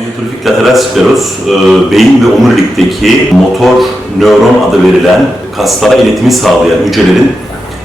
Amyotrofik lateral skleroz, e, beyin ve omurilikteki motor nöron adı verilen kaslara iletimi sağlayan hücrelerin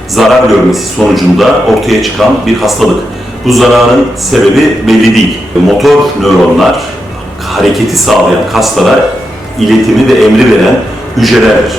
zarar görmesi sonucunda ortaya çıkan bir hastalık. Bu zararın sebebi belli değil. Motor nöronlar hareketi sağlayan kaslara iletimi ve emri veren hücrelerdir.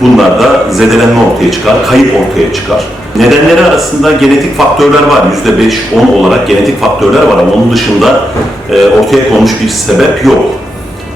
Bunlarda zedelenme ortaya çıkar, kayıp ortaya çıkar. Nedenleri arasında genetik faktörler var. %5-10 olarak genetik faktörler var ama onun dışında e, ortaya konmuş bir sebep yok.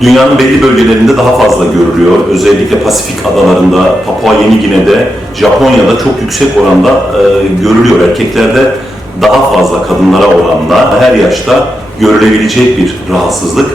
Dünyanın belli bölgelerinde daha fazla görülüyor. Özellikle Pasifik adalarında, Papua Yeni Gine'de, Japonya'da çok yüksek oranda e, görülüyor. Erkeklerde daha fazla kadınlara oranla her yaşta görülebilecek bir rahatsızlık.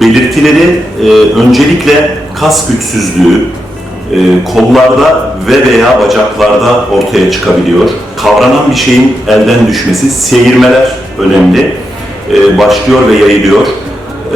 Belirtileri e, öncelikle kas güçsüzlüğü, kollarda ve veya bacaklarda ortaya çıkabiliyor. Kavranan bir şeyin elden düşmesi, seyirmeler önemli. E, başlıyor ve yayılıyor.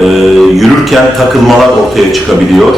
E, yürürken takılmalar ortaya çıkabiliyor.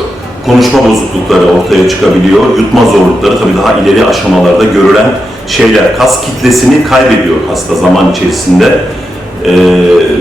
Konuşma bozuklukları ortaya çıkabiliyor. Yutma zorlukları tabii daha ileri aşamalarda görülen şeyler. Kas kitlesini kaybediyor hasta zaman içerisinde. E,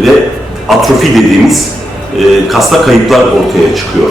ve atrofi dediğimiz e, kasta kayıplar ortaya çıkıyor.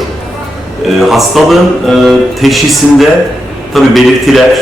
E, hastalığın e, teşhisinde tabi belirtiler,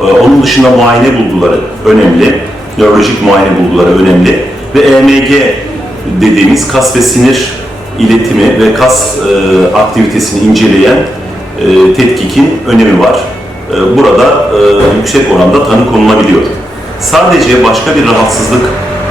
e, onun dışında muayene bulguları önemli, nörolojik muayene bulguları önemli ve EMG dediğimiz kas ve sinir iletimi ve kas e, aktivitesini inceleyen e, tetkikin önemi var. E, burada e, yüksek oranda tanı konulabiliyor. Sadece başka bir rahatsızlık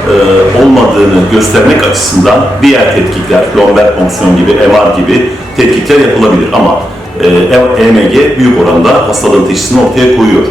e, olmadığını göstermek açısından diğer tetkikler, lomber fonksiyon gibi, MR gibi tetkikler yapılabilir ama e, EMG büyük oranda hastalığın teşhisini ortaya koyuyor.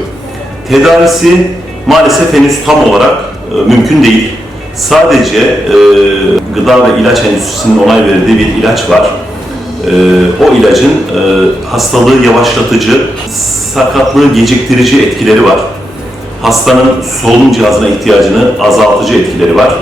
Tedavisi maalesef henüz tam olarak e, mümkün değil. Sadece e, gıda ve ilaç endüstrisinin onay verdiği bir ilaç var. E, o ilacın e, hastalığı yavaşlatıcı, sakatlığı geciktirici etkileri var hastanın solunum cihazına ihtiyacını azaltıcı etkileri var.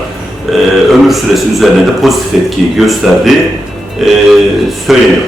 Ee, ömür süresi üzerine de pozitif etki gösterdiği e, söyleniyor.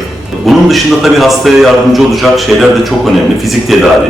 Bunun dışında tabii hastaya yardımcı olacak şeyler de çok önemli. Fizik tedavi,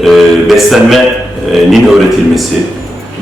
e, beslenmenin öğretilmesi,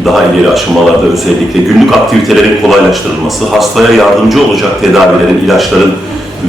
daha ileri aşamalarda özellikle günlük aktivitelerin kolaylaştırılması, hastaya yardımcı olacak tedavilerin, ilaçların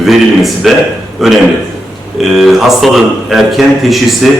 verilmesi de önemli. E, hastalığın erken teşhisi e,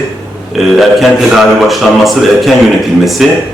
erken tedavi başlanması ve erken yönetilmesi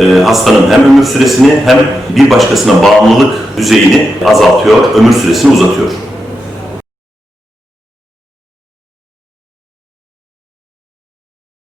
e, hastanın hem ömür süresini hem bir başkasına bağımlılık düzeyini azaltıyor, ömür süresini uzatıyor.